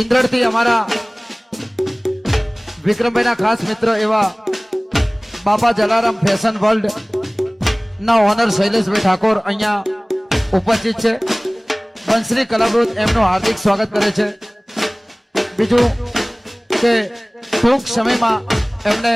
ઇન્દ્રડથી અમારા વિક્રમભાઈના ખાસ મિત્ર એવા બાબા જલારામ ફેશન વર્લ્ડ ના ઓનર શૈલેષભાઈ ઠાકોર અહીંયા ઉપસ્થિત છે. બંશ્રી કલાવૃત એમનું હાર્દિક સ્વાગત કરે છે. બીજું કે ટૂંક સમયમાં એમને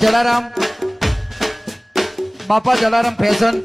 જલારામ બાપા જલારામ ફેશન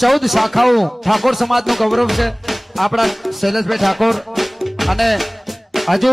ચૌદ શાખાઓ ઠાકોર સમાજનું ગૌરવ છે. આપણા શૈલેષભાઈ ઠાકોર અને હજુ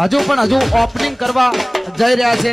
હજુ પણ હજુ ઓપનિંગ કરવા જઈ રહ્યા છે.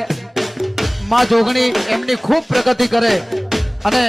માં જોગણી એમની ખૂબ પ્રગતિ કરે અને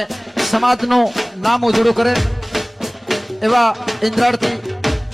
સમાજનું નામ ઉજળું કરે એવા ઇન્દ્રાળથી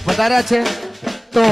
વધાર્યા છે. તો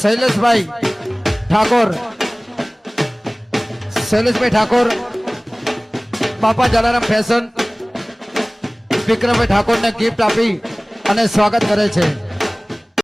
શૈલેષભાઈ ઠાકોર શૈલેષભાઈ ઠાકોર, બાપા જલારામ ફેશન, વિક્રમભાઈ ઠાકોરને ગિફ્ટ આપી અને સ્વાગત કરે છે.